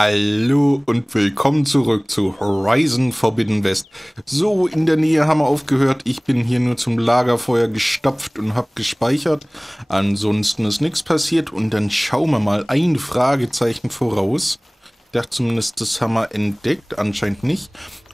Hallo und willkommen zurück zu Horizon Forbidden West. So, in der Nähe haben wir aufgehört. Ich bin hier nur zum Lagerfeuer gestopft und habe gespeichert. Ansonsten ist nichts passiert und dann schauen wir mal ein Fragezeichen voraus. Ich dachte zumindest, das haben wir entdeckt, anscheinend nicht.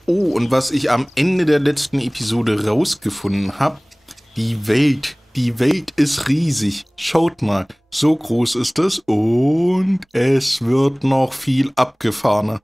Oh, und was ich am Ende der letzten Episode rausgefunden habe, die Welt die Welt ist riesig. Schaut mal, so groß ist es und es wird noch viel abgefahrener.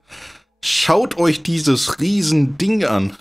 Schaut euch dieses Riesending an.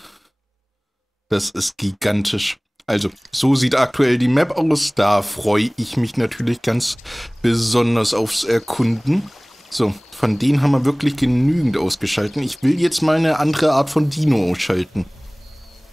Das ist gigantisch. Also, so sieht aktuell die Map aus. Da freue ich mich natürlich ganz besonders aufs Erkunden. So, von denen haben wir wirklich genügend ausgeschalten. Ich will jetzt mal eine andere Art von Dino ausschalten.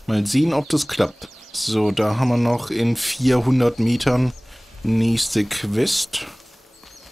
Mal sehen, ob das klappt. So, da haben wir noch in 400 Metern nächste Quest.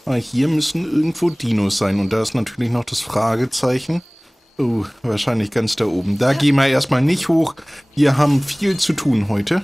Ah, hier müssen irgendwo Dinos sein. Und da ist natürlich noch das Fragezeichen. Oh, wahrscheinlich ganz da oben. Da gehen wir erstmal nicht hoch. Wir haben viel zu tun heute.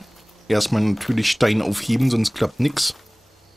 Erstmal natürlich Stein aufheben, sonst klappt nichts.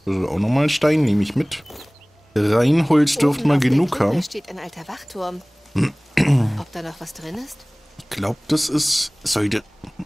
Also auch nochmal Stein, nehme ich mit. Reinholz dürfte man genug haben. steht ein alter Wachturm. Ob da noch was drin ist? Ich glaube, das ist... Sollte...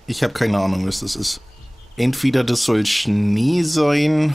Ich habe keine Ahnung, was das ist. Entweder das soll Schnee sein.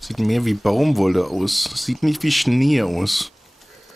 Sieht mehr wie Baumwolle aus. Sieht nicht wie Schnee aus.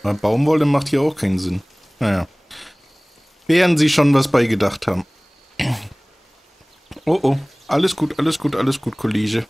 Aber Baumwolle macht hier auch keinen Sinn. Naja. Werden sie schon was bei gedacht haben. Oh oh. Alles gut, alles gut, alles gut, Kollege.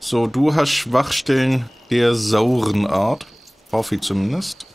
So, du hast Schwachstellen der sauren Art. Hoffe ich zumindest.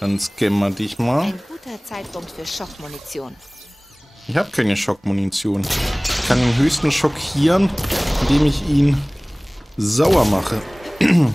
Dann scannen wir dich mal. Guter Zeitpunkt für Schockmunition. Ich habe keine Schockmunition. Ich kann ihn höchstens schockieren, indem ich ihn sauer mache.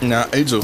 Na, also.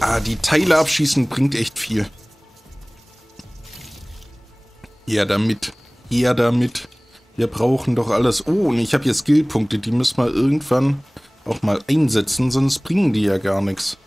Ah, die Teile abschießen bringt echt viel. Ja, damit. Ja, damit. Wir brauchen doch alles. Oh, und ich habe hier Skillpunkte. Die müssen wir irgendwann auch mal einsetzen, sonst bringen die ja gar nichts.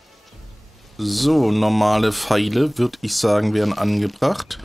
So, normale Pfeile, würde ich sagen, werden angebracht.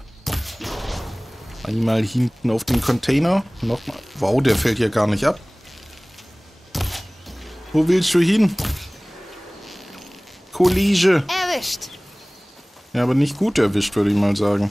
Einmal hinten auf den Container. Nochmal. Wow, der fällt ja gar nicht ab. Wo willst du hin? Kollege. Erwischt. Ja, aber nicht gut erwischt, würde ich mal sagen.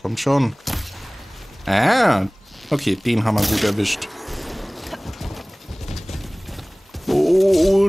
Komm schon. Ah, okay, den haben wir gut erwischt.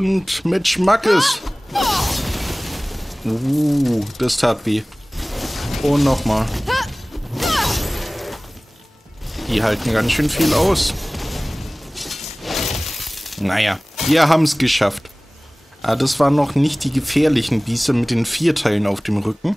Und mit Schmackes. Uh, das tat weh. Und nochmal. Die halten ganz schön viel aus. Naja, wir haben es geschafft. Ah, das waren noch nicht die gefährlichen Biester mit den vier Teilen auf dem Rücken.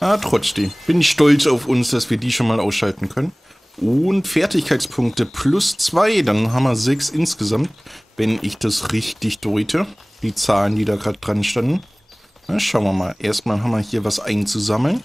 Ah, trotzdem. Bin ich stolz auf uns, dass wir die schon mal ausschalten können. Und Fertigkeitspunkte plus zwei. Dann haben wir sechs insgesamt, wenn ich das richtig deute. Die Zahlen, die da gerade dran standen. Na, schauen wir mal. Erstmal haben wir hier was einzusammeln.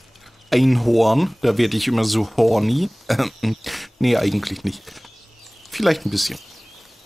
Ein Horn. Da werde ich immer so horny. nee, eigentlich nicht. Vielleicht ein bisschen.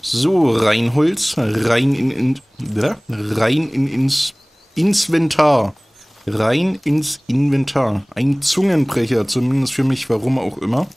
So, Reinholz. Rein in, in rein in ins Inventar. Rein ins Inventar. Ein Zungenbrecher, zumindest für mich, warum auch immer.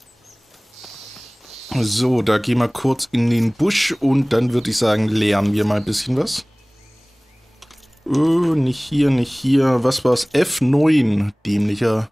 So, da gehen wir kurz in den Busch und dann würde ich sagen, lernen wir mal ein bisschen was. Oh, nicht hier, nicht hier. Was war's? F9. Dämlicher,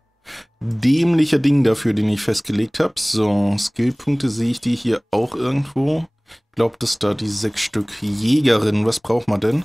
dämlicher Ding dafür, den ich festgelegt habe. So, Skillpunkte sehe ich die hier auch irgendwo. Ich glaube, das da die sechs Stück Jägerin. Was braucht man denn?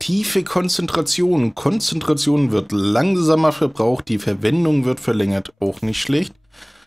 Tiefe Konzentration. Konzentration wird langsamer verbraucht, die Verwendung wird verlängert. Auch nicht schlecht.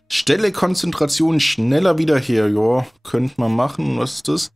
Stelle Konzentration schneller wieder her. Ja, könnte man machen. Was ist das?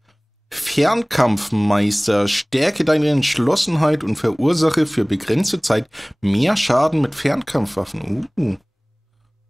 Fernkampfmeister. Stärke deine Entschlossenheit und verursache für begrenzte Zeit mehr Schaden mit Fernkampfwaffen. Uh.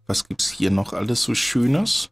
Was gibt's hier noch alles so Schönes?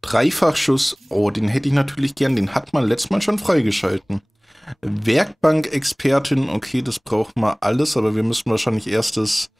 Dreifachschuss. Oh, den hätte ich natürlich gern. Den hat man letztes Mal schon freigeschalten. Werkbank-Expertin, okay, das braucht man alles, aber wir müssen wahrscheinlich erst das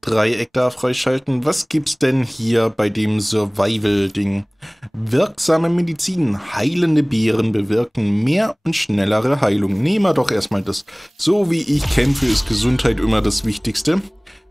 Dreieck da freischalten. Was gibt's denn hier bei dem Survival-Ding? Wirksame Medizin, heilende Beeren bewirken mehr und schnellere Heilung. Nehmen wir doch erstmal das. So wie ich kämpfe, ist Gesundheit immer das Wichtigste.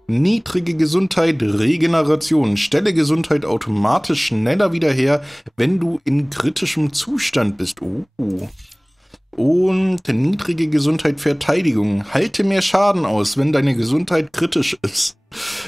Niedrige Gesundheit, Regeneration. Stelle Gesundheit automatisch schneller wieder her, wenn du in kritischem Zustand bist. Oh. Und niedrige Gesundheit, Verteidigung. Halte mehr Schaden aus, wenn deine Gesundheit kritisch ist.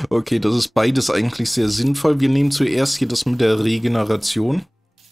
Okay, das ist beides eigentlich sehr sinnvoll. Wir nehmen zuerst hier das mit der Regeneration.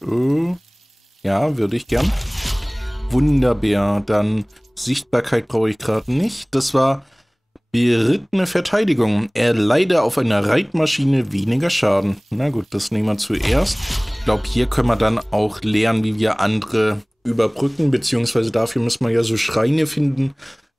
Äh, ja, würde ich gern. Wunderbär. Dann Sichtbarkeit brauche ich gerade nicht. Das war berittene Verteidigung. Erleide auf einer Reitmaschine weniger Schaden. Na gut, das nehmen wir zuerst. Ich glaube, hier können wir dann auch lernen, wie wir andere überbrücken, beziehungsweise dafür müssen wir ja so Schreine finden.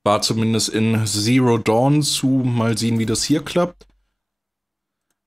War zumindest in Zero Dawn zu. Mal sehen, wie das hier klappt.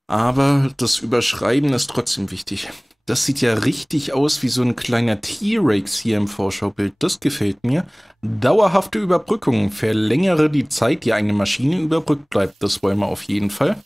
Aber das Überschreiben ist trotzdem wichtig. Das sieht ja richtig aus wie so ein kleiner T-Rex hier im Vorschaubild. Das gefällt mir. Dauerhafte Überbrückung. Verlängere die Zeit, die eine Maschine überbrückt bleibt. Das wollen wir auf jeden Fall.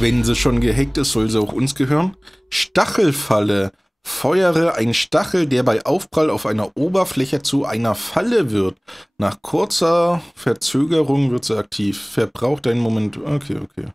Wenn sie schon gehackt ist, soll sie auch uns gehören. Stachelfalle. Feuere ein Stachel, der bei Aufprall auf einer Oberfläche zu einer Falle wird. Nach kurzer Verzögerung wird sie aktiv. Verbraucht einen Moment. Okay, okay.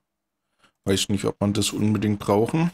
Weiß nicht, ob man das unbedingt brauchen.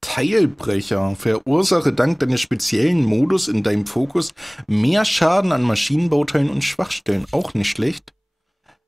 Teilbrecher. Verursache dank deines speziellen Modus in deinem Fokus mehr Schaden an Maschinenbauteilen und Schwachstellen. Auch nicht schlecht.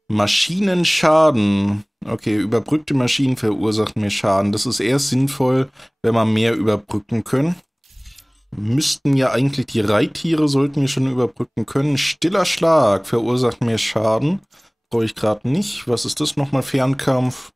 Maschinenschaden. Okay, überbrückte Maschinen verursachen mehr Schaden. Das ist eher sinnvoll, wenn wir mehr überbrücken können. Müssten ja eigentlich die Reittiere, sollten wir schon überbrücken können. Stiller Schlag verursacht mehr Schaden. Brauche ich gerade nicht. Was ist das nochmal? Fernkampf.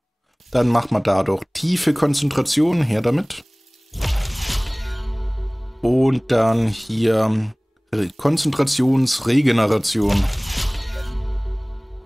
Dann machen wir da doch tiefe Konzentration. Her damit. Und dann hier Konzentrationsregeneration.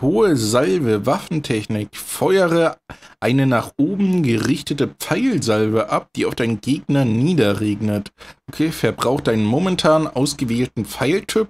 Hohe Salve, Waffentechnik. Feuere eine nach oben gerichtete Pfeilsalve ab, die auf deinen Gegner niederregnet. Okay, verbraucht einen momentan ausgewählten Pfeiltyp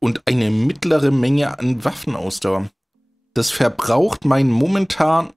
und eine mittlere Menge an Waffenausdauer. Das verbraucht mein momentan...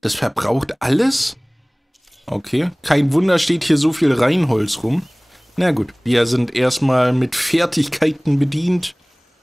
Das verbraucht alles? Okay, kein Wunder steht hier so viel Reinholz rum. Na gut, wir sind erstmal mit Fertigkeiten bedient.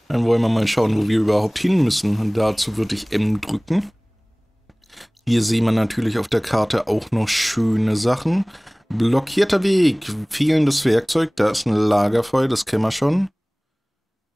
Dann wollen wir mal schauen, wo wir überhaupt hin müssen. Und dazu würde ich M drücken. Hier sehen wir natürlich auf der Karte auch noch schöne Sachen. Blockierter Weg, fehlendes Werkzeug, da ist ein Lagerfeuer, das kennen wir schon.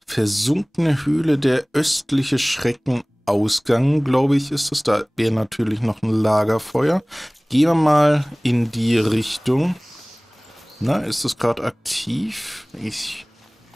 Versunkene Höhle, der östliche Schreckenausgang, glaube ich, ist es. Da wäre natürlich noch ein Lagerfeuer. Gehen wir mal in die Richtung. Na, ist das gerade aktiv? Ich...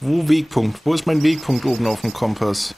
Wo Wegpunkt? Wo ist mein Wegpunkt oben auf dem Kompass?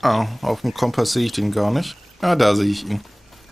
Ah, auf dem Kompass sehe ich den gar nicht. Ah, da sehe ich ihn.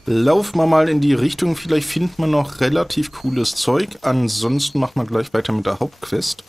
Laufen wir mal in die Richtung. Vielleicht findet man noch relativ cooles Zeug. Ansonsten machen wir gleich weiter mit der Hauptquest.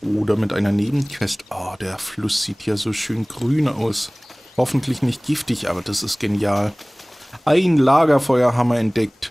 Oder mit einer Nebenquest. Oh, der Fluss sieht ja so schön grün aus. Hoffentlich nicht giftig, aber das ist genial. Ein Lagerfeuer haben wir entdeckt.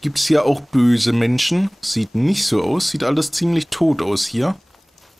Gibt es hier auch böse Menschen? Sieht nicht so aus. Sieht alles ziemlich tot aus hier.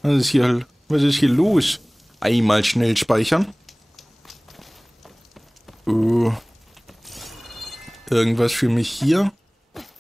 Was ist hier, was ist hier los? Einmal schnell speichern. Uh, irgendwas für mich hier?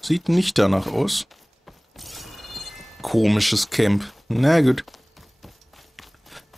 Sieht nicht danach aus. Komisches Camp. Na gut.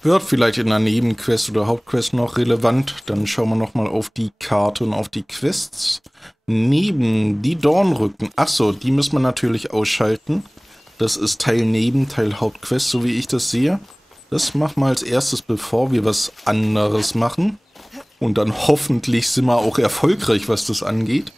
Wird vielleicht in der Nebenquest oder Hauptquest noch relevant. Dann schauen wir nochmal auf die Karte und auf die Quests. Neben die Dornrücken. Achso, die müssen wir natürlich ausschalten. Das ist Teil Neben, Teil Hauptquest, so wie ich das sehe. Das machen wir als erstes, bevor wir was anderes machen. Und dann hoffentlich sind wir auch erfolgreich, was das angeht.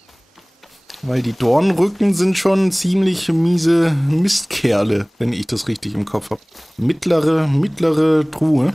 Weil die Dornrücken sind schon ziemlich miese Mistkerle, wenn ich das richtig im Kopf habe. Mittlere, mittlere Truhe.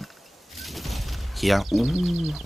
Ja, uh,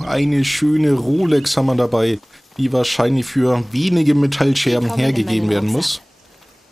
eine schöne Rolex haben wir dabei, die wahrscheinlich für wenige Metallscherben hergegeben werden muss.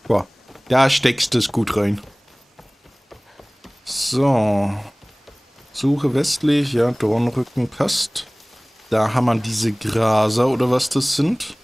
Boah, da steckst du es gut rein. So. Suche westlich, ja, Dornrücken passt. Da haben wir diese Graser oder was das sind.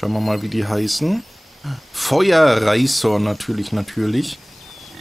Schauen wir mal, wie die heißen. Feuerreißer natürlich, natürlich.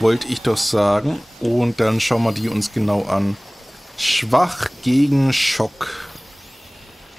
Wollte ich doch sagen. Und dann schauen wir die uns genau an. Schwach gegen Schock.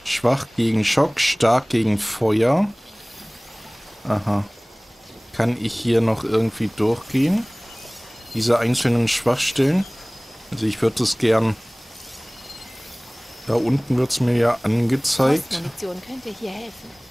Schwach gegen Schock, stark gegen Feuer. Aha. Kann ich hier noch irgendwie durchgehen? Diese einzelnen Schwachstellen? Also ich würde es gern Da unten wird es mir ja angezeigt. Frostmunition könnte hier helfen.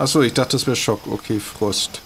Achso, ich dachte, das wäre Schock. Okay, Frost.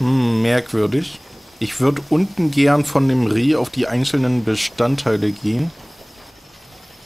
Hm, merkwürdig. Ich würde unten gern von dem Reh auf die einzelnen Bestandteile gehen.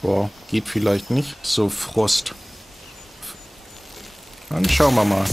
Boah, geht vielleicht nicht. So, Frost. Dann schauen wir mal.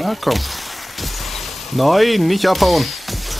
Na komm. Nein, nicht abhauen.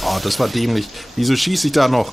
Oh, das war dämlich. Wieso schieße ich da noch?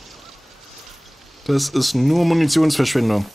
Das ist nur Munitionsverschwendung.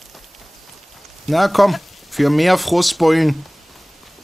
Na komm, für mehr Frostbeulen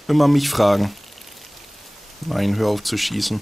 immer mich fragen. Nein, hör auf zu schießen.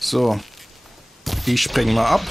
So. Die sprengen wir ab.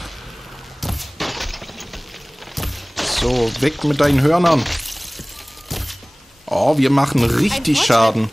So, weg mit deinen Hörnern. Oh, wir machen richtig Schaden.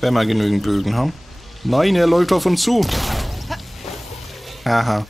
Wenn wir genügend Bögen haben. Nein, er läuft auf uns zu. Aha.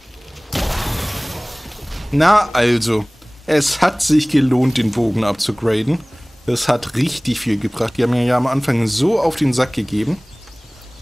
Na also, es hat sich gelohnt, den Bogen abzugraden. Das hat richtig viel gebracht. Die haben mir ja am Anfang so auf den Sack gegeben.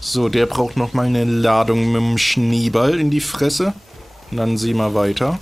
So, der braucht noch mal eine Ladung mit dem Schneeball in die Fresse. Und dann sehen wir weiter.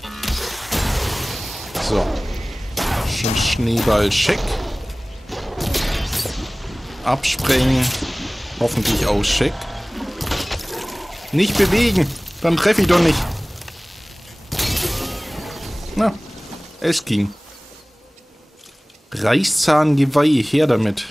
So. Schneeball-Check. Absprengen. Hoffentlich auch Check. Nicht bewegen. Dann treffe ich doch nicht. Es ging. Reichszahngeweih, her damit.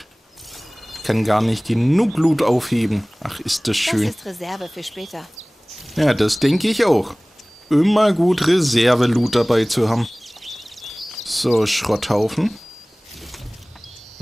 Kann gar nicht genug Blut aufheben. Ach, ist das schön. Das ist Reserve für später. Ja, das denke ich auch. Immer gut Reserve-Loot dabei zu haben. So, Schrotthaufen.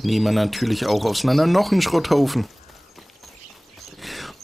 Nehmen wir natürlich auch auseinander. Noch ein Schrotthaufen.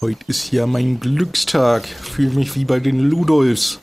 Heute ist ja mein Glückstag. Fühle mich wie bei den Ludolfs.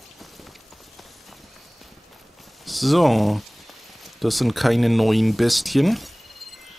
So. Das sind keine neuen Bestien.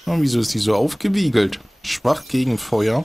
Na, wieso ist die so aufgewiegelt? Schwach gegen Feuer.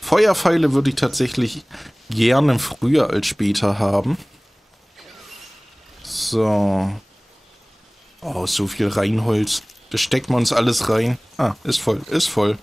Feuerpfeile würde ich tatsächlich gerne früher als später haben. So. Oh, so viel Reinholz. Das stecken wir uns alles rein. Ah, ist voll, ist voll.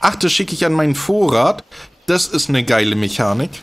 Ach, das schicke ich an meinen Vorrat. Das ist eine geile Mechanik.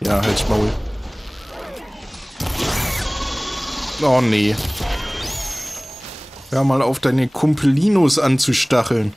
Ja, halt's Maul. Oh, nee. Hör mal auf, deine Kumpelinos anzustacheln.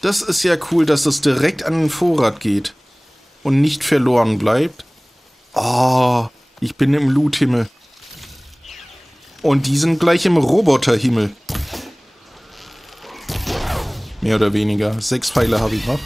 Das ist ja cool, dass das direkt an den Vorrat geht. Und nicht verloren bleibt. Oh, ich bin im Loot-Himmel. Und die sind gleich im Roboterhimmel. Mehr oder weniger. Sechs Pfeile habe ich noch.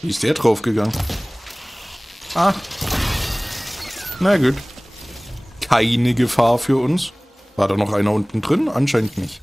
Wie ist der draufgegangen? Ah. Na gut. Keine Gefahr für uns. War da noch einer unten drin? Anscheinend nicht.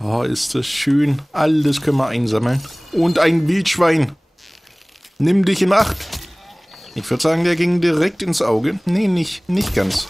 Oh, ist das schön. Alles können wir einsammeln. Und ein Wildschwein. Nimm dich in Acht. Ich würde sagen, der ging direkt ins Auge. Nee, nicht, nicht ganz.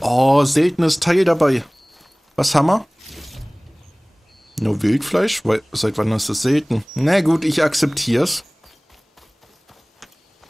Oh, seltenes Teil dabei. Was haben wir? Nur Wildfleisch? Weil, seit wann ist das selten? Na gut, ich akzeptier's.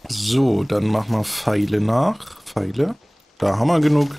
So, dann machen wir Pfeile nach. Pfeile. Da haben wir genug.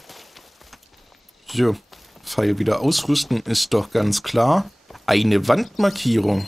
So, Pfeil wieder ausrüsten ist doch ganz klar. Eine Wandmarkierung.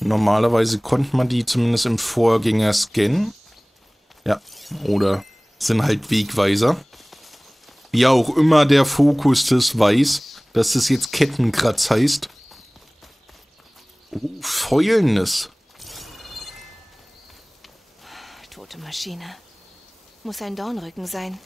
Normalerweise konnte man die zumindest im Vorgänger scannen. Ja, oder sind halt Wegweiser. Wie auch immer der Fokus das weiß dass das jetzt Kettenkratz heißt. Oh, Fäulnis. Tote Maschine. Muss ein Dornrücken sein.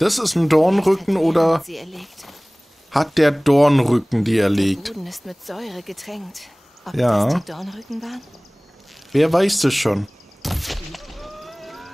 Das ist ein Dornrücken oder hat der Dornrücken die erlegt? Der Boden ist mit Säure getränkt. Ob ja. das die Dornrücken waren? Wer weiß das schon?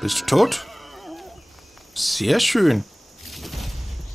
Bist du tot? Sehr schön.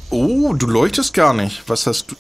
Oh, du leuchtest gar nicht. Was hast du?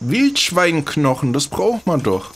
Wildschweinknochen, das braucht man doch.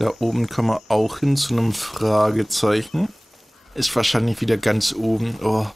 Da oben kann man auch hin zu einem Fragezeichen. Ist wahrscheinlich wieder ganz oben. Oh,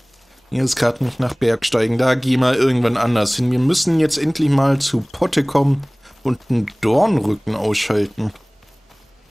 hier ist gerade nicht nach Bergsteigen. Da gehen wir irgendwann anders hin. Wir müssen jetzt endlich mal zu Potte kommen und einen Dornrücken ausschalten.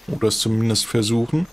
Oder es zumindest versuchen.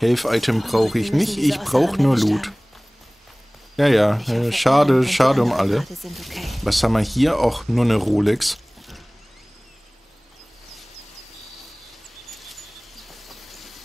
Health-Item brauche ich nicht. Ich brauche nur Loot. Ja, ja, äh, schade, schade um alle. Was haben wir hier? Auch nur eine Rolex.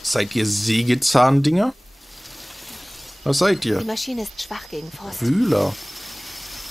Seid ihr Sägezahndinger? Was seid Die ihr? Maschine ist schwach gegen Frost. Wühler.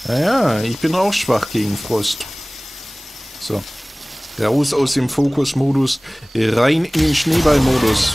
Naja, ich bin auch schwach gegen Frost. So. Raus aus dem Fokusmodus, rein in den Schneeballmodus.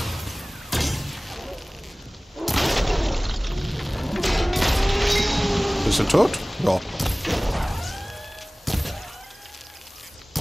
Bist du tot? Ja.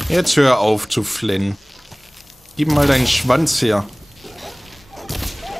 Jetzt hör auf zu flennen. Gib mal deinen Schwanz her.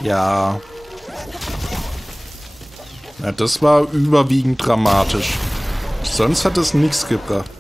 Ja. Ja, das war überwiegend dramatisch. Sonst hat es nichts gebracht.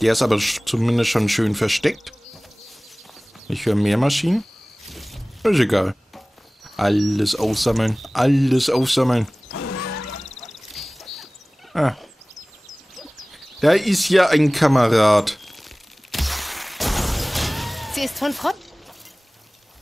Der ist aber zumindest schon schön versteckt. Ich höre mehr Maschinen. Ist egal. Alles aufsammeln. Alles aufsammeln. Ah. Da ist ja ein Kamerad. Sie ist von Frost.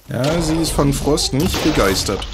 Ja, sie ist von Frost nicht begeistert.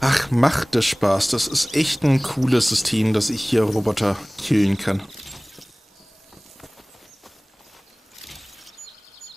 Ach, macht das Spaß. Das ist echt ein cooles System, dass ich hier Roboter killen kann.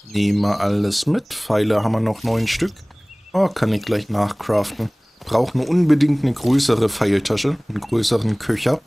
Nehmen wir alles mit. Pfeile haben wir noch neun Stück. Oh, kann ich gleich nachcraften. Brauchen unbedingt eine größere Pfeiltasche. Einen größeren Köcher.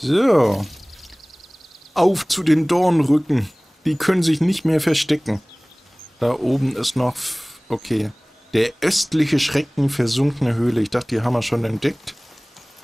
So. Auf zu den Dornrücken. Die können sich nicht mehr verstecken. Da oben ist noch... Okay. Der östliche Schrecken versunkene Höhle. Ich dachte, die haben wir schon entdeckt.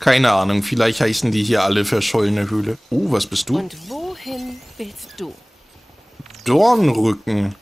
Keine Ahnung, vielleicht heißen die hier alle verschollene Höhle. Oh, was bist du? Und wohin willst du? Dornrücken.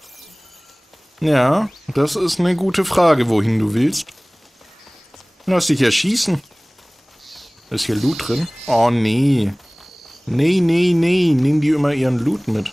Ja, das ist eine gute Frage, wohin du willst. Lass dich erschießen. Ist hier Loot drin? Oh, nee. Nee, nee, nee. Nehmen die immer ihren Loot mit.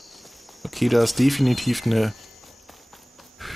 Okay, da ist definitiv eine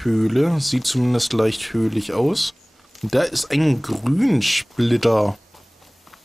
Höhle. Sieht zumindest leicht höhlich aus. Und da ist ein Grünsplitter.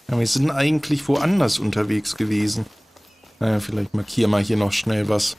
Ja, wir sind eigentlich woanders unterwegs gewesen. Naja, vielleicht markier mal hier noch schnell was.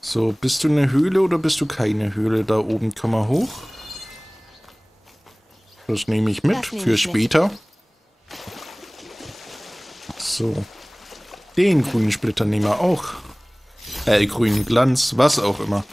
So, bist du eine Höhle oder bist du keine Höhle? Da oben komm mal hoch. Das nehme ich mit nehme für ich mit. später. So. Den grünen Splitter nehmen wir auch. Äh, grünen Glanz, was auch immer.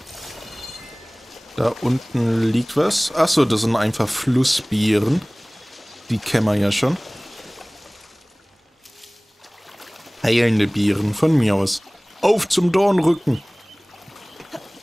Da unten liegt was. Achso, das sind einfach Flussbieren. Die kennen wir ja schon. Heilende Bieren, von mir aus. Auf zum Dornrücken.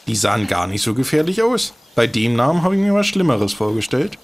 Die sahen gar nicht so gefährlich aus. Bei dem Namen habe ich mir was Schlimmeres vorgestellt.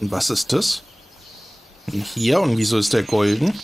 Und was ist das? Hier, und wieso ist der golden?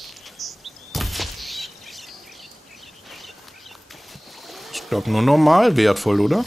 Ich glaube nur normal wertvoll, oder?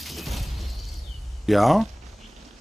Ja.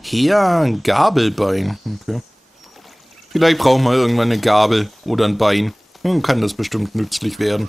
Hier ein Gabelbein. Okay. Vielleicht brauchen wir irgendwann eine Gabel oder ein Bein. Dann kann das bestimmt nützlich werden.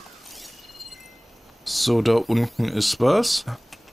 So, da unten ist was.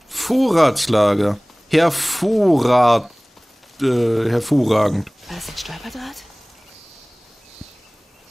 Vorratslager. Hervorrat. Äh, hervorragend. War das ein Stolperdraht?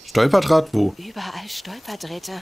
Stolperdraht wo? Überall Stolperdrähte.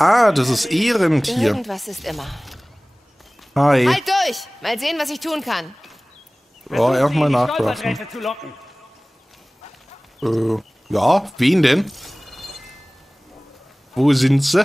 Ah, das ist Ehrentier. Irgendwas ist immer. Hi. Halt durch! Mal sehen, was ich tun kann. Oh, erstmal nachcraften. Äh, ja, wen denn? Wo sind sie?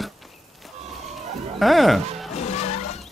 Ah,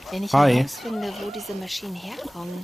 Wenn ich Hi. herausfinde, wo diese Maschinen herkommen,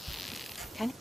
kann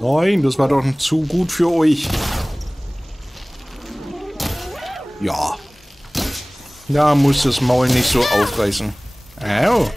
nein, das war doch zu gut für euch. Ja. Da muss das Maul nicht so aufreißen. Au.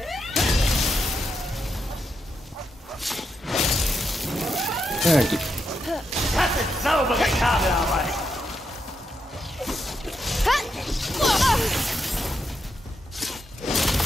Ja, gut. Das ist saubere Kabelarbeit.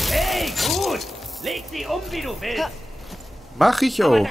Hey, gut. Leg sie um, wie du willst. Mach ich auch.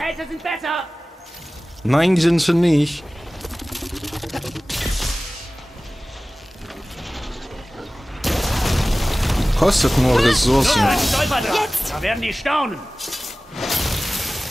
Nein, sind sie nicht. Kostet nur Ressourcen. Da werden die staunen.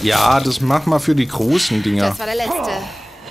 Ja, das mach mal für die großen Dinger. Das war der letzte.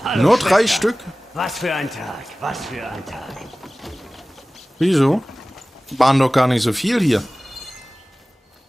Hallo, Nur drei Schwester. Stück? Was für ein Tag. Was für ein Tag. Wieso? Waren doch gar nicht so viel hier.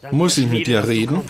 Danke, Muss ich mit dir du reden?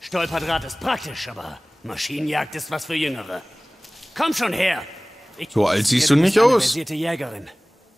Stolperdraht ist praktisch, aber Maschinenjagd ist was für Jüngere. Komm schon her. Ich So alt siehst du nicht aus. Jägerin.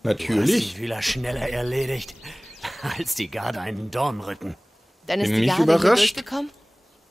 Du hast Natürlich. die Wühler schneller erledigt, als die Garde einen Dornrücken. Dann ist Bin die Garde hier überrascht. durchgekommen?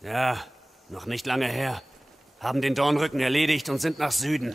Ja, noch nicht lange her. Haben den Dornrücken erledigt und sind nach Süden.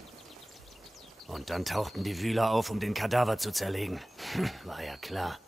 Und dann tauchten die Wühler auf, um den Kadaver zu zerlegen. Hm, War ja klar.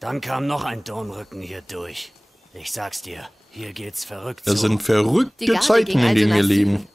Dann kam noch ein Dornrücken hier durch. Ich sag's dir, hier geht's verrückt Das zu. sind verrückte Zeiten, in also denen wir leben.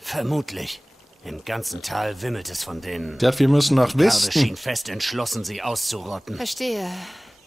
Vermutlich. Im ganzen Tal wimmelt es von denen. Ja, wir müssen nach Westen. schien fest entschlossen, sie auszurotten. Verstehe.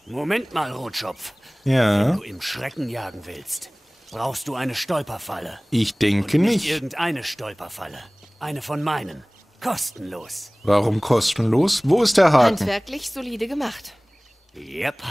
Moment mal, Rotschopf. Ja, Wenn du im Schrecken jagen willst, brauchst du eine Stolperfalle. ich denke Und nicht. irgendeine Stolperfalle. Eine von meinen. Kostenlos. Warum kostenlos? Wo ist der Haken? Handwerklich solide gemacht. Yep.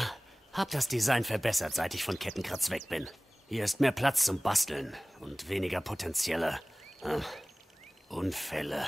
Hab das Design verbessert, seit ich von Kettenkratz weg bin. Hier ist mehr Platz zum Basteln und weniger potenzielle äh, Unfälle.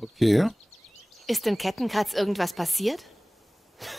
Okay. Ist in Kettenkratz irgendwas passiert?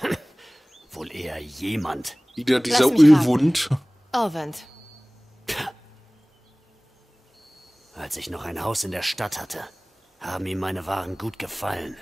Wohl eher jemand. Wieder dieser. Ölwund. Orvent. Als ich noch ein Haus in der Stadt hatte, haben ihm meine Waren gut gefallen.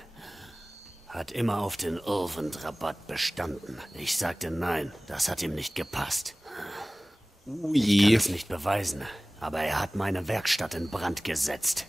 Hat immer auf den Irwend-Rabatt bestanden. Ich sagte nein, das hat ihm nicht gepasst. Kann Ui. es nicht beweisen, aber er hat meine Werkstatt in Brand gesetzt.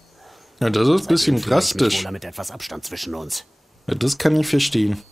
Ja, das ist ein bisschen ich mich drastisch. mit etwas Abstand zwischen uns. Ja, das kann ich verstehen.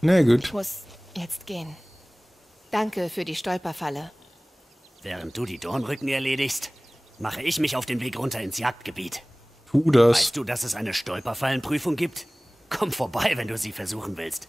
Na gut. Ich muss jetzt gehen. Danke für die Stolperfalle. Während du die Dornrücken erledigst, mache ich mich auf den Weg runter ins Jagdgebiet. Tu das. Weißt du, dass es eine Stolperfallenprüfung gibt? Komm vorbei, wenn du sie versuchen willst.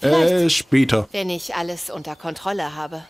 Äh, später. Wenn ich alles unter Kontrolle habe.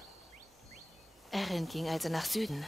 Erin ging also nach Süden.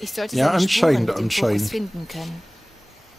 Ich sollte Ja, seine anscheinend, Spuren mit dem anscheinend. Fokus finden können.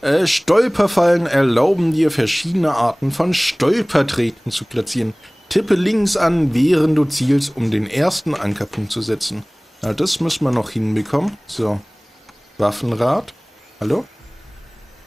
Äh, Stolperfallen erlauben dir verschiedene Arten von Stolpertreten zu platzieren. Tippe links an, während du zielst, um den ersten Ankerpunkt zu setzen. Na, das müssen wir noch hinbekommen. So. Waffenrad. Hallo?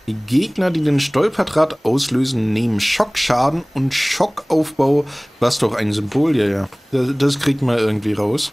Die Gegner, die den Stolperdraht auslösen, nehmen Schockschaden und Schockaufbau. Was doch ein Symbol, ja, ja. Das, das kriegt man irgendwie raus.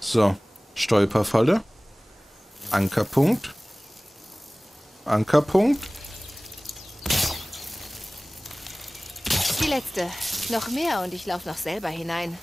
So. Stolperfalle. Ankerpunkt. Ankerpunkt. Die letzte. Noch mehr und ich laufe noch selber hinein.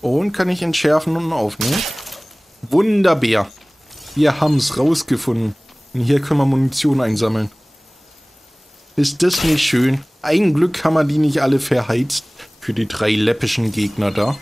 Und kann ich entschärfen und aufnehmen? Wunderbar. Wir haben es rausgefunden. Und hier können wir Munition einsammeln. Ist das nicht schön? Ein Glück haben wir die nicht alle verheizt. Für die drei läppischen Gegner da.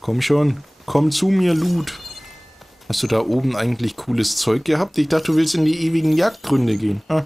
Komm schon. Komm zu mir, Loot. Hast du da oben eigentlich cooles Zeug gehabt? Ich dachte, du willst in die ewigen Jagdgründe gehen. Ah,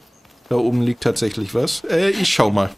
da oben liegt tatsächlich was. Äh, ich schau mal.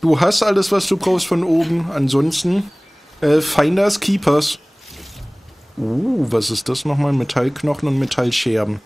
Du hast alles, was du brauchst von oben. Ansonsten äh, Finders Keepers. Uh, was ist das nochmal? Metallknochen und Metallscherben.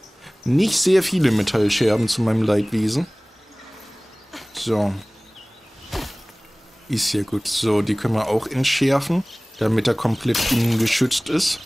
Nicht sehr viele Metallscherben zu meinem Leidwesen. So. Ist ja gut. So, die können wir auch entschärfen, damit er komplett ungeschützt ist.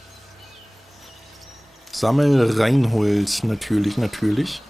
Sammel Reinholz, natürlich, natürlich.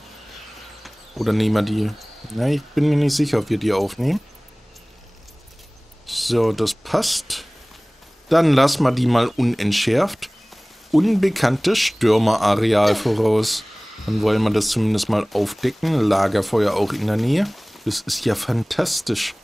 Oder nehmen wir die... Na, ich bin mir nicht sicher, ob wir die aufnehmen. So, das passt. Dann lassen wir die mal unentschärft. Unbekanntes Stürmerareal voraus. Dann wollen wir das zumindest mal aufdecken. Lagerfeuer auch in der Nähe. Das ist ja fantastisch.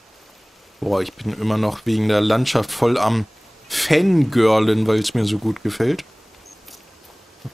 Boah, ich bin immer noch wegen der Landschaft voll am Fangirlen, weil es mir so gut gefällt.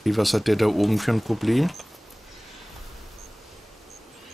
Okay, was hat der da oben für ein Problem?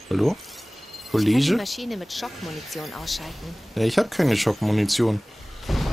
Hallo? Ich kann die Kollege? Maschine mit Schockmunition ausschalten. Ja, ich habe keine Schockmunition.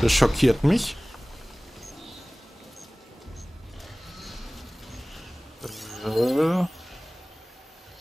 Das schockiert mich. Äh,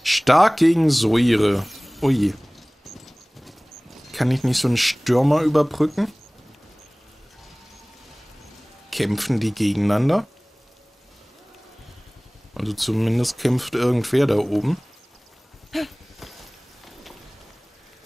Stark gegen Säure. Ui. Kann ich nicht so einen Stürmer überbrücken? Kämpfen die gegeneinander? Also zumindest kämpft irgendwer da oben.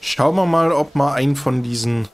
Schauen wir mal, ob wir einen von diesen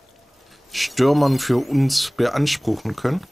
Stürmern für uns beanspruchen können.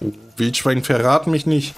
Oh, Wildschwein, verrat mich nicht.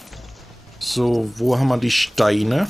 So, wo haben wir die Steine?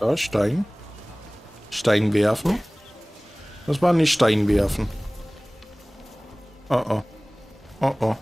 Ja, Stein. Stein werfen. Das war nicht Stein werfen. Oh oh. Oh oh.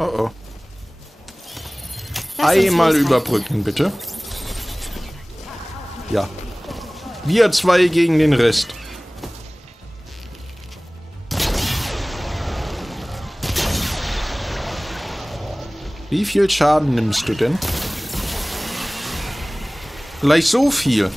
Oh oh. Einmal überbrücken, bitte. Ja. Wir zwei gegen den Rest. Wie viel Schaden nimmst du denn? Gleich so viel.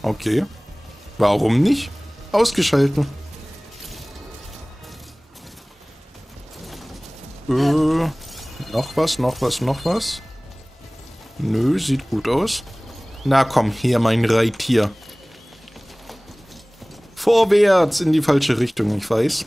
Okay. Warum nicht? Ausgeschalten. Was, noch was, noch was? Nö, sieht gut aus. Na komm, her, mein Reittier. Vorwärts in die falsche Richtung, ich weiß.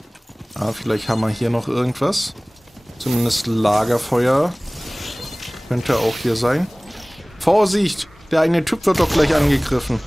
Ah, vielleicht haben wir hier noch irgendwas. Zumindest Lagerfeuer. Könnte auch hier sein. Vorsicht! Der eine Typ wird doch gleich angegriffen.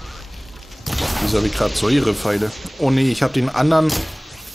Wieso habe ich gerade Säurepfeile? Oh nee, ich habe den anderen...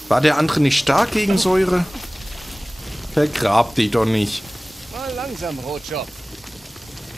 War der andere nicht stark gegen Säure? Vergrab dich doch nicht. Langsam, Rotjob.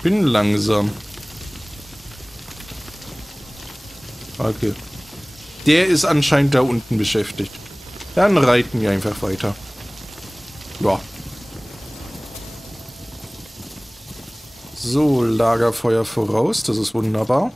Bin langsam. Okay. Der ist anscheinend da unten beschäftigt. Dann reiten wir einfach weiter. Ja. So, Lagerfeuer voraus. Das ist wunderbar.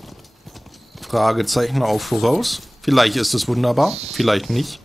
Fragezeichen auch voraus. Vielleicht ist es wunderbar. Vielleicht nicht.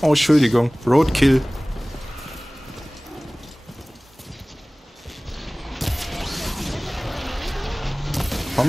Oh, Entschuldigung. Roadkill.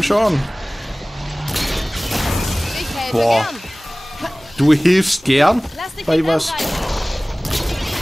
Komm schon. Boah. Du hilfst gern? Bei was?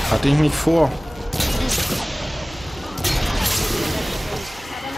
Hatte ich nicht vor.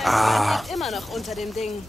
Ah. immer noch unter dem Ding.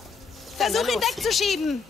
Versuch ihn wegzuschieben.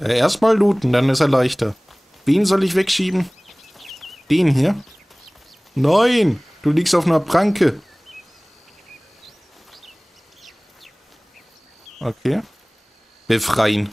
Äh, Erstmal looten, dann ist er leichter. Wen soll ich wegschieben? Den hier? Nein! Du liegst auf einer Pranke. Okay. Befreien.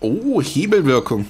Oh, Hebelwirkung.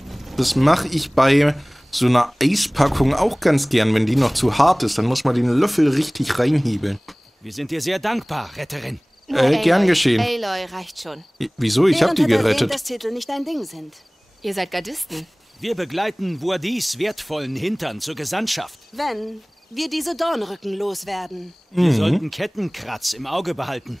Das mache ich bei so einer Eispackung auch ganz gern, wenn die noch zu hart ist. Dann muss man den Löffel richtig reinhebeln. Wir sind dir sehr dankbar, Retterin. Äh, gern geschehen. Aloy reicht schon. Wieso? Ich habe die gerettet. dass Titel nicht dein Ding sind. Ihr seid Gardisten. Wir begleiten Vuadis wertvollen Hintern zur Gesandtschaft. Wenn wir diese Dornrücken loswerden. Wir sollten Kettenkratz im Auge behalten.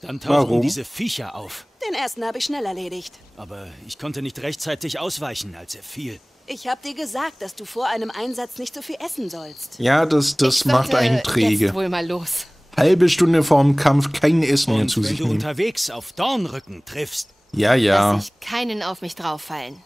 Dann tauchen Warum? diese Viecher auf. Den ersten habe ich schnell erledigt. Aber ich konnte nicht rechtzeitig ausweichen, als er fiel. Ich habe dir gesagt, dass du vor einem Einsatz nicht so viel essen sollst. Ja, das, das Ich macht sollte einen Jetzt träge. wohl mal los. Halbe Stunde vorm Kampf kein Essen mehr Und zu wenn sich du nehmen. unterwegs auf Dornrücken triffst, Ja, ja. Lass ich keinen auf mich drauffallen.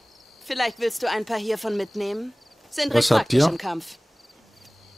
Vielleicht willst du ein paar hiervon mitnehmen? Sind Was recht habt praktisch ihr? im Kampf.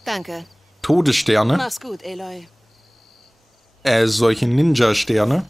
Danke. Todessterne. Mach's gut, Aloy. Äh, solche Ninja-Sterne.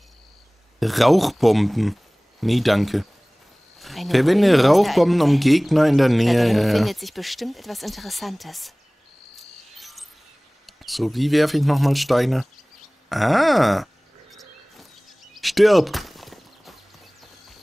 Rauchbomben. Nee, danke. Eine Verwende Rauchbomben, um Gegner in der. Da Nähe. ja. befindet sich bestimmt etwas Interessantes. So, wie werfe ich nochmal Steine? Ah. Stirb.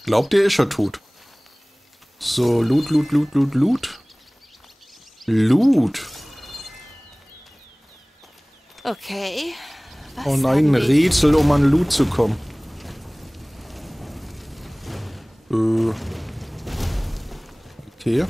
Glaubt ihr, ist schon tot. So, Loot, Loot, Loot, Loot, Loot. Loot. Okay. Was Oh nein, ein Rätsel, um an Loot zu kommen. Äh. Okay.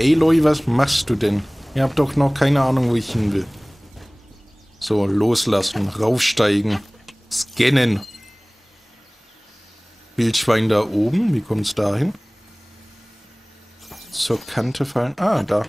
Aloy, was machst du denn? Ihr habt doch noch keine Ahnung, wo ich hin will. So, loslassen, raufsteigen, scannen. Wildschwein da oben, wie kommt's da hin? Zur Kante fallen. Ah, da.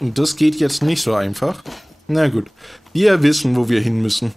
Und das geht jetzt nicht so einfach. Na gut. Wir wissen, wo wir hin müssen.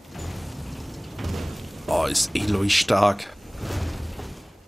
Oh, ist Aloy stark.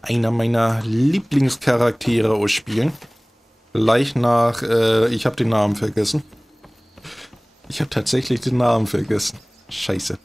Einer meiner Lieblingscharaktere aus Spielen. Gleich nach, äh, ich habe den Namen vergessen. Ich habe tatsächlich den Namen vergessen. Scheiße.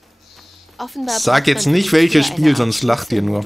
Offenbar Sag jetzt nicht, welches Spiel, sonst lacht ihr nur.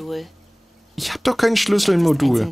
Ich habe doch kein Schlüsselmodul.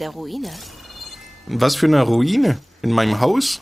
Was für eine Ruine? In meinem Haus?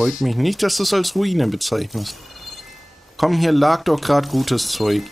Freut mich nicht, dass du es als Ruine bezeichnest. Komm, hier lag doch gerade gutes Zeug.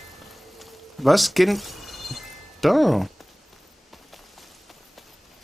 Was gen... Da.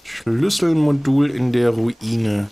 Schlüsselmodul in der Ruine.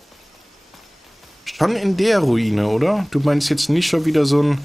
Schon in der Ruine, oder? Du meinst jetzt nicht schon wieder so ein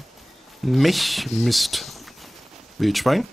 Mech-Mist. Wildschwein?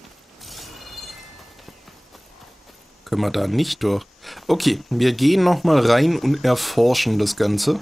Können wir da nicht durch. Okay, wir gehen nochmal rein und erforschen das Ganze.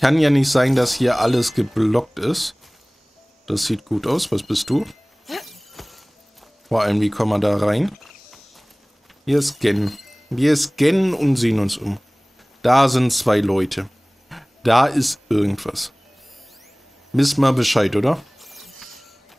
Kann ja nicht sein, dass hier alles geblockt ist. Das sieht gut aus. Was bist du? Vor allem, wie kommen wir da rein? Wir scannen. Wir scannen und sehen uns um. Da sind zwei Leute. Da ist irgendwas. Wissen wir Bescheid, oder?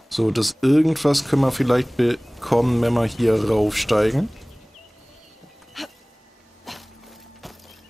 So, das irgendwas können wir vielleicht bekommen, wenn wir hier raufsteigen.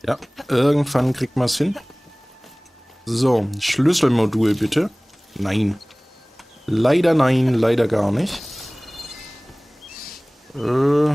Ja, irgendwann kriegt man es hin. So, Schlüsselmodul bitte. Nein. Leider nein, leider gar nicht. Äh.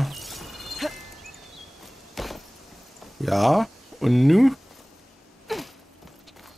Ja, und nu?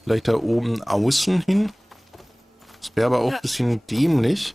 Vielleicht da oben außen hin? Das wäre aber auch ein bisschen dämlich.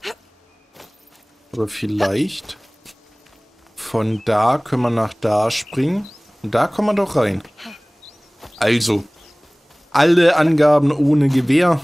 Aber vielleicht von da können wir nach da springen. Und da kommen wir doch rein. Also, alle Angaben ohne Gewehr,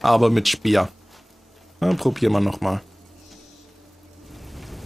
aber mit Speer. Na, probieren wir nochmal.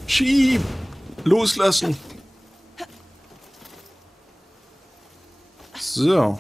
Schieb! Loslassen! So.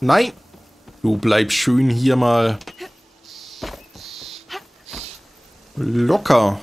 Nein! Du bleibst schön hier mal locker.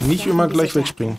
Nicht immer gleich wegspringen.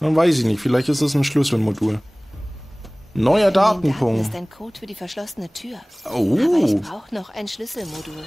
Dann weiß ich nicht. Vielleicht ist das ein Schlüsselmodul. Neuer Datenpunkt. ist ein Code für die verschlossene Tür. Aber Oh, ich brauche noch ein Schlüsselmodul.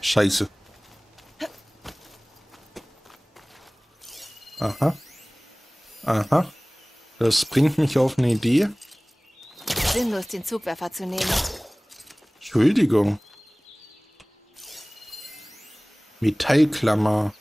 scheiße. Aha. Aha. Das bringt mich auf eine Idee. Sinnlos, den Zugwerfer zu nehmen. Entschuldigung. Metallklammer.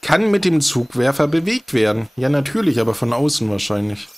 Kann mit dem Zugwerfer bewegt werden. Ja, natürlich, aber von außen wahrscheinlich.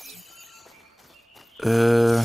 Äh.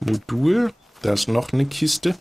Modul. Da ist noch eine Kiste.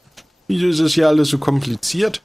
Wieso ist das hier alles so kompliziert?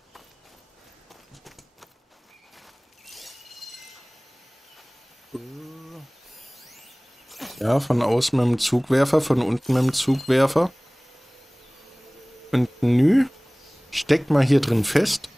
Ja, von außen mit dem Zugwerfer, von unten mit dem Zugwerfer. Und nü. Steckt mal hier drin fest.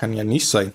Kann ja nicht sein.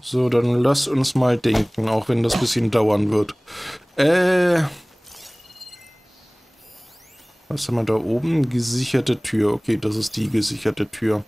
So, dann lass uns mal denken, auch wenn das ein bisschen dauern wird. Äh. Was haben wir da oben? Gesicherte Tür. Okay, das ist die gesicherte Tür.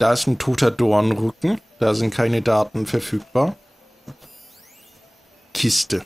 Da ist ein toter Dornrücken. Da sind keine Daten verfügbar. Kiste.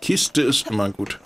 Kiste ist immer gut.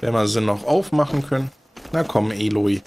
Wenn wir sie noch aufmachen können. Na komm, Eloy.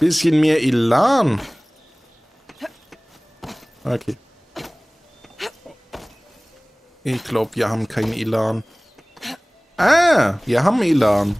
Bisschen mehr Elan. Okay. Ich glaube, wir haben keinen Elan. Ah, wir haben Elan.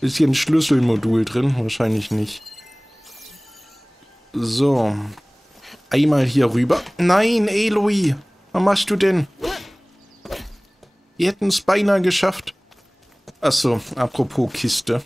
Ist hier ein Schlüsselmodul drin? Wahrscheinlich nicht. So. Einmal hier rüber. Nein, Eloy. Was machst du denn? Wir hätten es beinahe geschafft. Achso, apropos Kiste.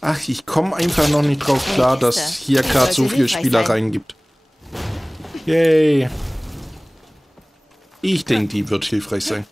Ach, ich komme einfach noch nicht drauf klar, dass hier gerade so sollte viel hilfreich Spielereien gibt. Yay. Ich denke, die wird hilfreich sein.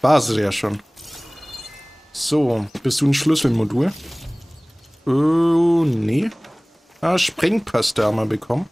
War sie ja schon. So, bist du ein Schlüsselmodul? Oh, nee. Ah, Sprengpaste haben wir bekommen.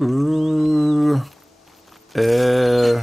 Äh, äh,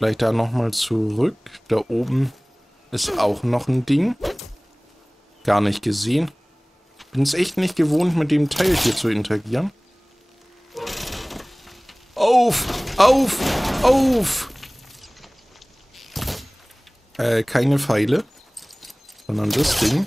vielleicht da nochmal zurück. Da oben ist auch noch ein Ding. Gar nicht gesehen. Bin es echt nicht gewohnt, mit dem Teil hier zu interagieren. Auf! Auf! Auf! Äh, keine Pfeile. Sondern das Ding.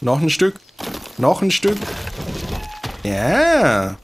Noch ein Stück. Noch ein Stück. Ja.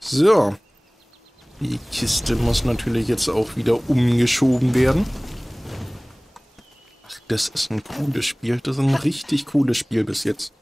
So. Die Kiste muss natürlich jetzt auch wieder umgeschoben werden. Ach, das ist ein cooles Spiel. Das ist ein richtig cooles Spiel bis jetzt.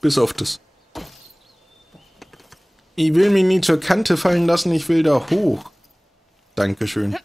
Bis auf das. Ich will mich nie zur Kante fallen lassen, ich will da hoch. Dankeschön.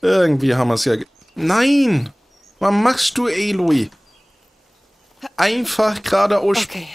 Irgendwie haben wir es ja... Nein! Was machst du, Eloy? Einfach geradeaus... Okay,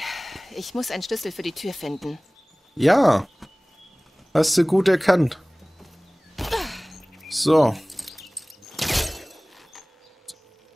ich muss einen Schlüssel für die Tür finden. Ja. Hast du gut erkannt. So.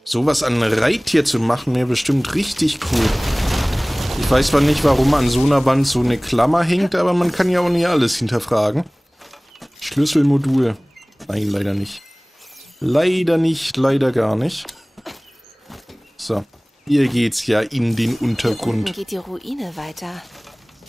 Sowas an Reittier zu machen, wäre bestimmt richtig cool. Ich weiß zwar nicht, warum an so einer Wand so eine Klammer hängt, aber man kann ja auch nicht alles hinterfragen. Schlüsselmodul. Nein, leider nicht. Leider nicht, leider gar nicht. So. Hier geht's ja in den Untergrund. geht die Ruine weiter.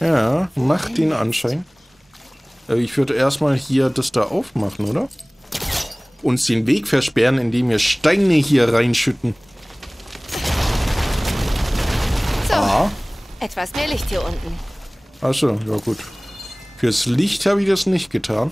Ja, macht den Anschein. Äh, Ich würde erstmal hier das da aufmachen, oder? Uns den Weg versperren, indem wir Steine hier reinschütten. So, Ah. etwas mehr Licht hier unten. Achso, ja gut. Fürs Licht habe ich das nicht getan.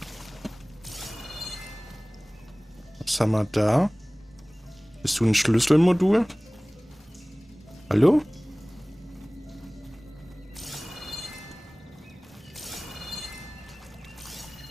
Was haben wir da? Bist du ein Schlüsselmodul? Hallo?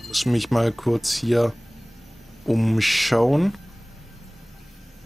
Muss mich mal kurz hier umschauen.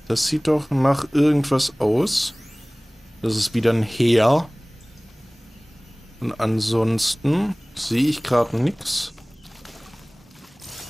Das sieht doch nach irgendwas aus. Das ist wieder ein Heer. Und ansonsten sehe ich gerade nichts.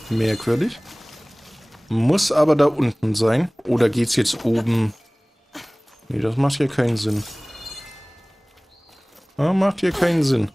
Merkwürdig. Muss aber da unten sein. Oder geht's jetzt oben? Nee, das macht ja keinen Sinn. Ah, macht ja keinen Sinn.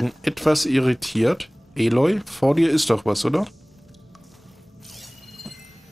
Bin etwas irritiert. Eloy, vor dir ist doch was, oder?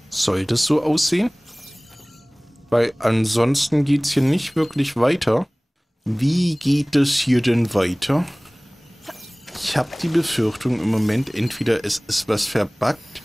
Soll das so aussehen? Weil ansonsten geht es hier nicht wirklich weiter. Wie geht es hier denn weiter? Ich habe die Befürchtung im Moment, entweder es ist was verbuggt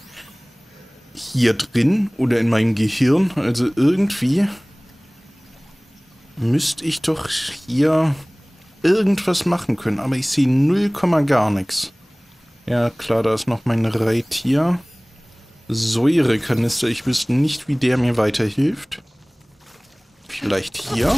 hier drin oder in meinem Gehirn. Also irgendwie müsste ich doch hier irgendwas machen können. Aber ich sehe 0, gar nichts. Ja, klar, da ist noch mein Reittier. Säurekanister. Ich wüsste nicht, wie der mir weiterhilft. Vielleicht hier?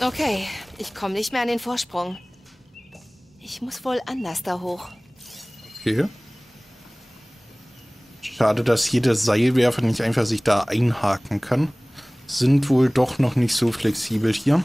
Okay, ich komme nicht mehr an den Vorsprung. Ich muss wohl anders da hoch. Okay. Schade, dass jeder Seilwerfer nicht einfach sich da einhaken kann. Sind wohl doch noch nicht so flexibel hier.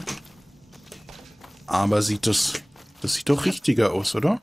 Aber sieht das... Das sieht doch richtiger aus, oder?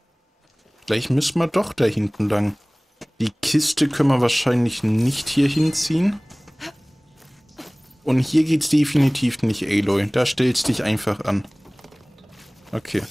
Vielleicht müssen wir doch da hinten lang. Die Kiste können wir wahrscheinlich nicht hier hinziehen. Und hier geht's definitiv nicht, Aloy. Da stellst dich einfach an. Okay.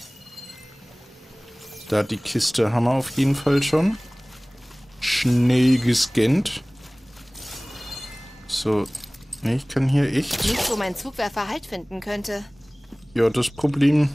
Da die Kiste haben wir auf jeden Fall schon. Schnell gescannt. So. Ich kann hier echt... Nicht, wo mein Zugwerfer Halt finden könnte. Ja, das Problem...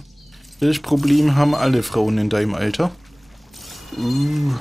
Das Problem haben alle Frauen in deinem Alter. Uh.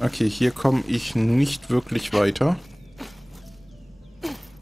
Okay, hier komme ich nicht wirklich weiter.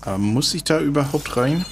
Aber muss ich da überhaupt rein?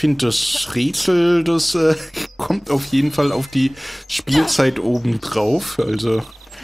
finde das Rätsel, das äh, kommt auf jeden Fall auf die Spielzeit oben drauf. Also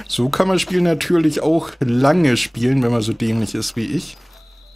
so kann man Spiel natürlich auch lange spielen, wenn man so dämlich ist wie ich.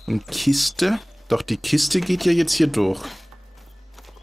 Und Kiste? Doch, die Kiste geht ja jetzt hier durch.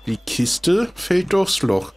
Die Kiste fällt durchs Loch.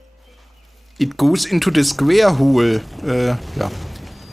It goes into the square hole. Äh, ja.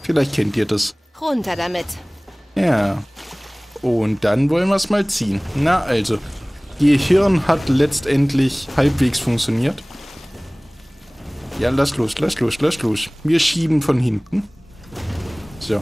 Vielleicht kennt ihr das. Runter damit. Ja. Und dann wollen wir es mal ziehen. Na also, Gehirn hat letztendlich halbwegs funktioniert. Ja, lass los, lass los, lass los. Wir schieben von hinten. So.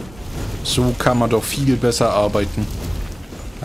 So kann man doch viel besser arbeiten.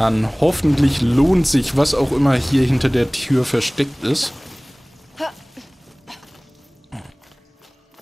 Dann hoffentlich lohnt sich, was auch immer hier hinter der Tür versteckt ist.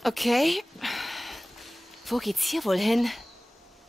Okay. Wo geht's hier wohl hin?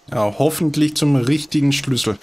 Ja, hoffentlich zum richtigen Schlüssel.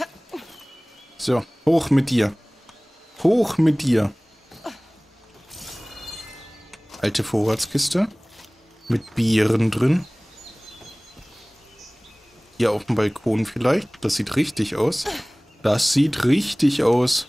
So, hoch mit dir. Hoch mit dir. Alte Vorratskiste. Mit Bieren drin. Hier auf dem Balkon vielleicht. Das sieht richtig aus. Das sieht richtig aus.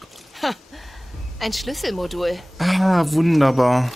Ein Schlüsselmodul. Ah, wunderbar.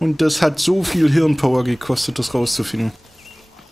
Und das hat so viel Hirnpower gekostet, das rauszufinden.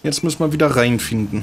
Jetzt müssen wir wieder reinfinden.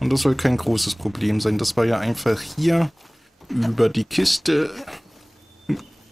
Und das soll kein großes Problem sein. Das war ja einfach hier über die Kiste.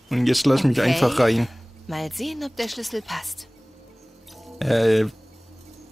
Und jetzt lass mich Okay. einfach rein. Mal sehen, ob der Schlüssel passt. Äh,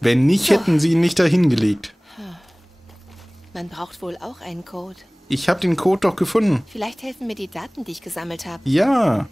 wenn nicht, hätten sie ihn nicht dahin gelegt. Man braucht wohl auch einen Code. Ich habe den Code doch gefunden. Vielleicht helfen mir die Daten, die ich gesammelt habe. Ja.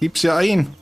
Gib's ja ein.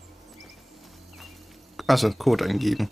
Also, Code eingeben.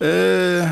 Äh.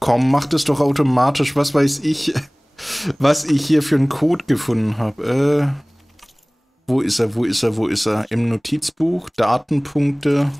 Komm, mach das doch automatisch. Was weiß ich, was ich hier für einen Code gefunden habe. Äh. Wo ist er, wo ist er, wo ist er? Im Notizbuch, Datenpunkte.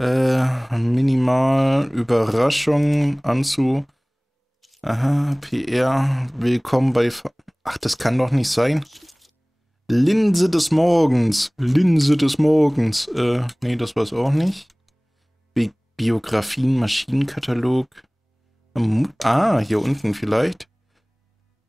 Äh, minimal, Überraschung, Anzu. Aha, PR, willkommen bei... Ach, das kann doch nicht sein. Linse des Morgens. Linse des Morgens. Äh, nee, das war's auch nicht. Bi Biografien, Maschinenkatalog. Ah, hier unten vielleicht.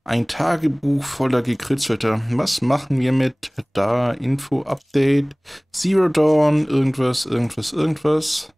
Ein Tagebuch voller gekritzelter. Was machen wir mit da? Info, Update, Zero Dawn, irgendwas, irgendwas, irgendwas.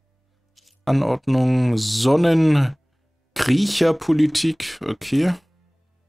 Anordnung, Sonnen, Griecherpolitik, okay.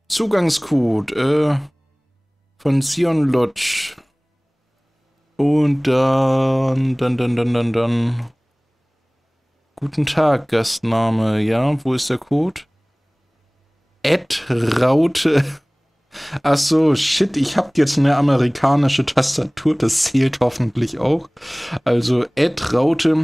Zugangscode, äh, von Sion Lodge. Und dann, dann, dann, dann, dann, dann. Guten Tag, Gastname. Ja, wo ist der Code? Ed Raute. Ach so, shit, ich hab jetzt eine amerikanische Tastatur, das zählt hoffentlich auch. Also Ed Raute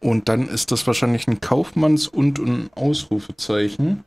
und dann ist das wahrscheinlich ein Kaufmanns- und ein Ausrufezeichen.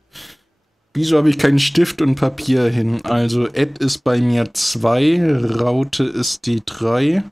Wieso habe ich keinen Stift und Papier hin? Also Ed ist bei mir 2, Raute ist die 3.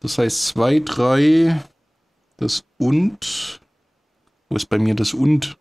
Das heißt 2, 3, das und. Wo ist bei mir das und?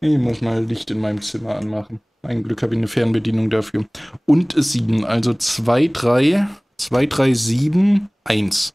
Ich muss mal Licht in meinem Zimmer anmachen. Ein Glück habe ich eine Fernbedienung dafür. Und ist 7, also 2, 3, 2, 3, 7, 1.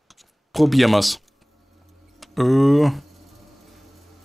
Probieren wir's. Äh.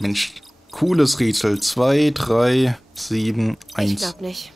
Mensch, cooles Rätsel. 2, 3, 7, 1. Ich glaub nicht.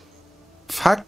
Fuck.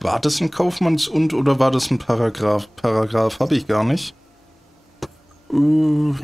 War das ein Kaufmanns- und oder war das ein Paragraph? Paragraph habe ich gar nicht. Äh,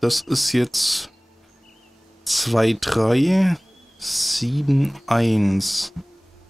das ist jetzt 2, 3, 7, 1.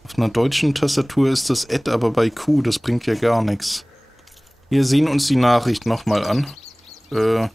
Auf einer deutschen Tastatur ist das Ad aber bei Q, das bringt ja gar nichts. Wir sehen uns die Nachricht nochmal an. Äh,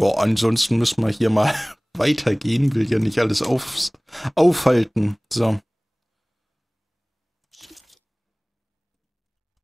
ja, ansonsten müssen wir hier mal weitergehen. Will ja nicht alles auf, aufhalten. So.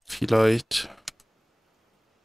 Vielleicht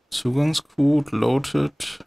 Zugangscode lautet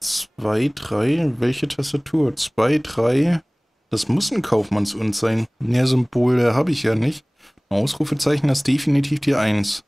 2, 3. Welche Tastatur? 2, 3. Das muss ein Kaufmanns-Und sein. Mehr Symbole habe ich ja nicht. Ausrufezeichen ist definitiv die 1.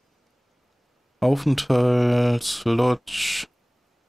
Aufenthaltslodge.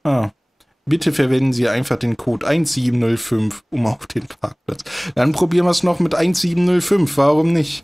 Ah. Bitte verwenden Sie einfach den Code 1705, um auf den Parkplatz. Dann probieren wir es noch mit 1705. Warum nicht?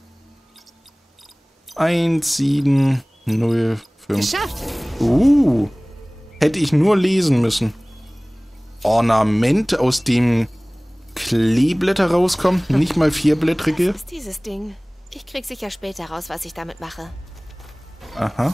1705. Geschafft! Uh. Hätte ich nur lesen müssen. Ornament, aus dem Kleeblätter rauskommen. Nicht mal vierblättrige. Was ist dieses Ding? Ich krieg sicher später raus, was ich damit mache. Aha.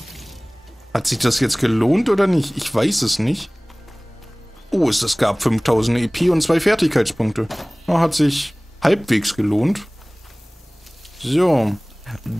Hat sich das jetzt gelohnt oder nicht? Ich weiß es nicht. Oh, es gab 5000 EP und zwei Fertigkeitspunkte. Hat sich halbwegs gelohnt. So.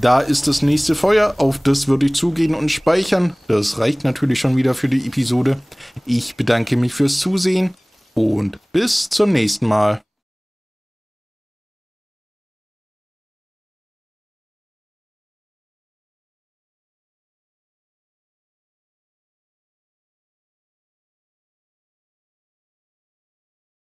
Da ist das nächste Feuer. Auf das würde ich zugehen und speichern. Das reicht natürlich schon wieder für die Episode. Ich bedanke mich fürs Zusehen und bis zum nächsten Mal.